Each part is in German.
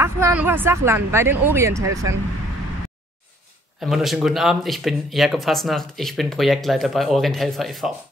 Achlan Wasachlan bei den Orienthelfern. Einen wunderschönen guten Abend. Ich bin Jakob Fassnacht. Ich bin Projektleiter bei Orienthelfer e.V.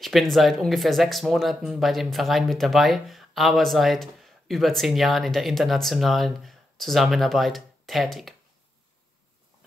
Ich bin seit ungefähr sechs Monaten bei dem Verein mit dabei, aber seit über zehn Jahren in der internationalen Zusammenarbeit tätig.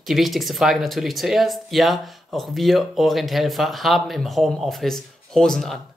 Die wichtigste Frage natürlich zuerst. Ja, auch wir Orienthelfer haben im Homeoffice Hosen an.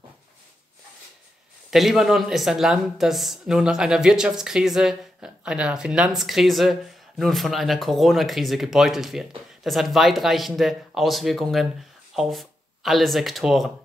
Der Libanon ist ein Land, das nun nach einer Wirtschaftskrise, einer Finanzkrise, nun von einer Corona-Krise gebeutelt wird. Das hat weitreichende Auswirkungen auf alle Sektoren.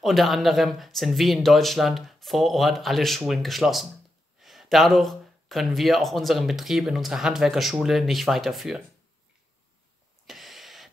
Unter anderem sind wie in Deutschland vor Ort alle Schulen geschlossen. Dadurch können wir auch unseren Betrieb in unserer Handwerkerschule nicht weiterführen.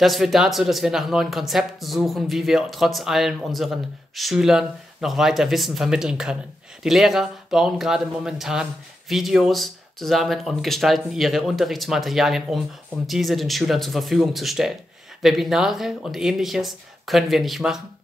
Das führt dazu, dass wir nach neuen Konzepten suchen, wie wir trotz allem unseren Schülern noch weiter Wissen vermitteln können. Die Lehrer bauen gerade momentan Videos zusammen und gestalten ihre Unterrichtsmaterialien um, um diese den Schülern zur Verfügung zu stellen. Webinare und ähnliches können wir nicht machen,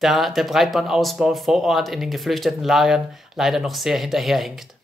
da der Breitbandausbau vor Ort in den geflüchteten Lagern leider noch sehr hinterherhinkt.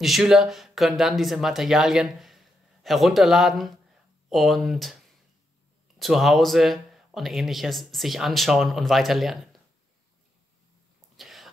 Die Schüler können dann diese Materialien herunterladen und zu Hause und ähnliches sich anschauen und weiterlernen.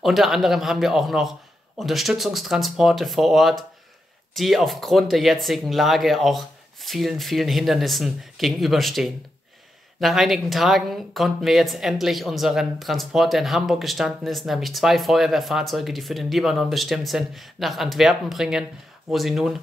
Unter anderem haben wir auch noch Unterstützungstransporte vor Ort, die aufgrund der jetzigen Lage auch vielen, vielen Hindernissen gegenüberstehen. Nach einigen Tagen konnten wir jetzt endlich unseren Transport, der in Hamburg gestanden ist, nämlich zwei Feuerwehrfahrzeuge, die für den Libanon bestimmt sind, nach Antwerpen bringen, wo sie nun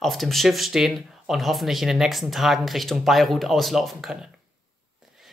auf dem Schiff stehen und hoffentlich in den nächsten Tagen Richtung Beirut auslaufen können.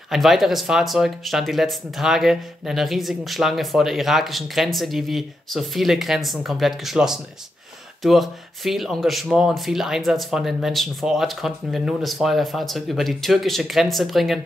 Ein weiteres Fahrzeug stand die letzten Tage in einer riesigen Schlange vor der irakischen Grenze, die wie so viele Grenzen komplett geschlossen ist. Durch viel Engagement und viel Einsatz von den Menschen vor Ort konnten wir nun das Feuerwehrfahrzeug über die türkische Grenze bringen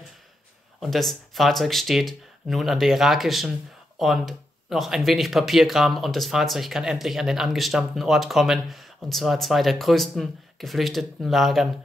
und das Fahrzeug steht nun an der irakischen und noch ein wenig Papierkram und das Fahrzeug kann endlich an den angestammten Ort kommen und zwar zwei der größten geflüchteten Lagern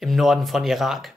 im Norden von Irak.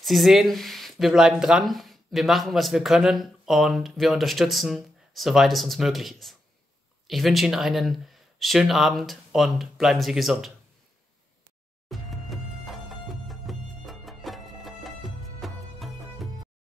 Sie sehen, wir bleiben dran, wir machen, was wir können und wir unterstützen, soweit es uns möglich ist. Ich wünsche Ihnen einen schönen Abend und bleiben Sie gesund.